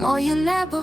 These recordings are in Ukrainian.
моє небо,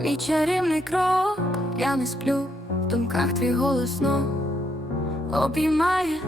мій чарівний крок, я не сплю, в думках твій голос знов. Обіймає,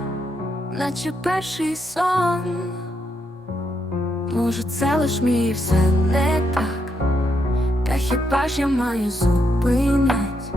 наче перший сон. Може, це лиш мій все не так, та хіба ж я маю зупинять?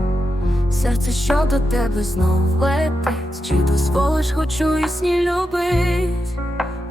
Серце, що до тебе знов летить, чи дозволиш, хочу і сні любить,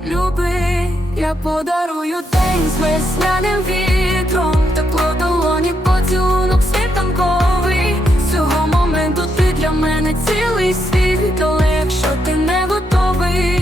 любить, я подарую день з весняним вітром, тепло долоні, поцілунок світанковий. З Цього моменту ти для мене цілий світ, але якщо ти не готовий.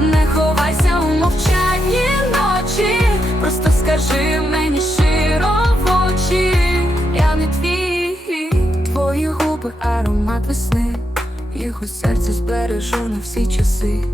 Не ховайся у мовчанні ночі, просто скажи мені щиро в очі, я не твій, твої губи, аромат весни, їх у серці збережу на всі часи.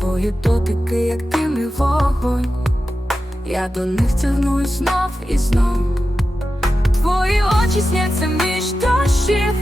Твої дотики, як і вогонь, я до них тягнусь знов і знов. Твої очі сняться між дощів,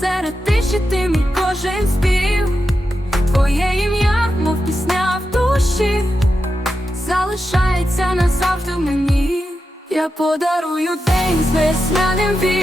серед тиші ти мій кожен спів. Твоє ім'я, мов пісня в душі, залишається назавжди в мені. Я подарую день з весняним вітром,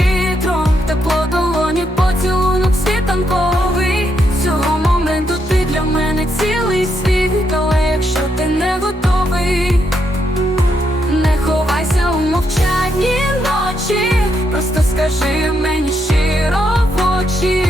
скажи мені щиро в очі,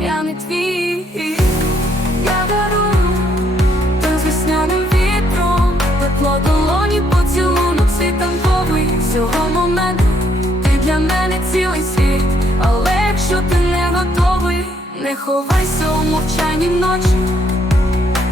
я не твій. Я дарую та з весняним вітром. Тепло долоні, поцілунок світанковий Цього моменту ти для мене цілий світ. Але якщо ти не готовий Не ховайся у мовчанні ночі.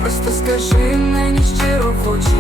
Просто скажи мені щиро в очі